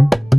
you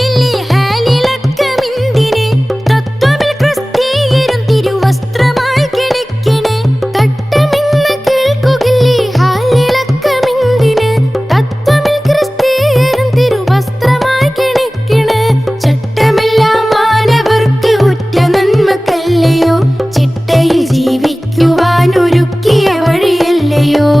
you.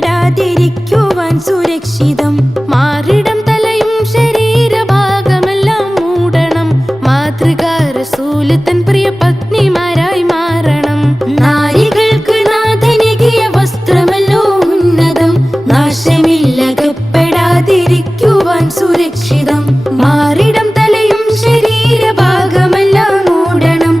വീഴാതിരിക്കുവാൻ സുരക്ഷിതം. മാറിടം തലയും ശരീരഭാഗമെല്ലാം മൂടണം. മാതൃകാ റസൂൽ പ്രിയ പത്നിമാരായി മാറണം. നാരികൾക്ക് നാഥനികിയ വസ്ത്രമല്ലോ ഉന്നതം. നാശമില്ലകപ്പെടാതിരിക്കുവാൻ സുരക്ഷിതം. മാറിടം തലയും ശരീരഭാഗമെല്ലാം മൂടണം.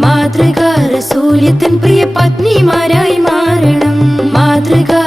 മാതൃകാ റസൂൽ പ്രിയ പത്നിമാരായി മാറണം. മാതൃകാ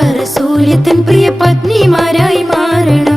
മൂല്യത്തിൻ പ്രിയ പത്നിമാരായി മാറണം.